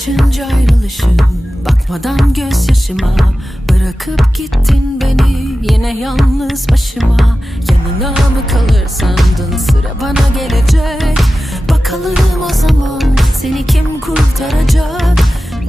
Kaçıncı ayrılışım Bakmadan gözyaşıma. Bırakıp gittin beni Yine yalnız başıma. Yanına mı kalır sandın? Sıra bana zaman Seni kim kurtaracak?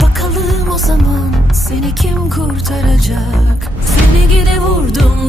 Bakalım o zaman Seni kim kurtaracak? Seni gidi vurdum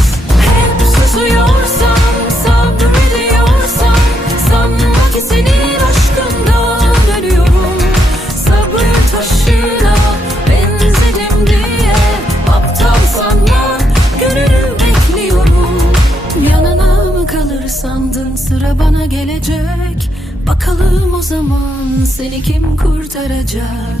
gelecek. Bakalım o zaman seni kim kurtaracak?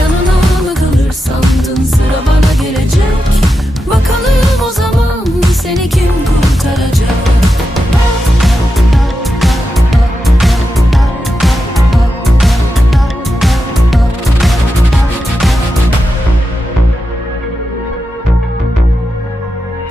Yanına mı kalır sandın? Sıra bana gelecek. Bakalım o zaman seni kim kurtaracak?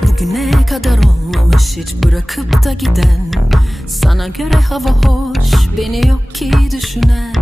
Bugüne kadar olmamış hiç bırakıp da giden Sana göre hava hoş beni yok ki düşünen.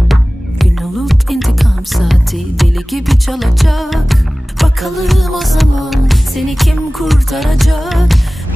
Gün olup intikam saati deli gibi çalacak. Bakalım o zaman seni kim kurtaracak?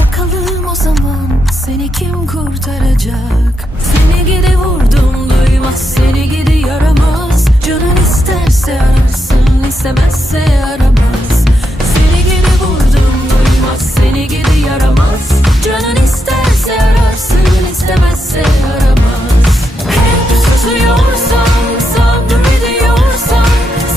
Bakalım o zaman seni kim kurtaracak? Seni gidi vurdum duymaz. Seni gidi yaramaz. Canın isterse ararsın istemezse aramaz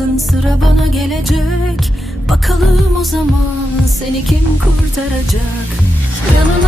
sandın sıra bana gelecek. Bakalım o zaman seni kim kurtaracak? Yanına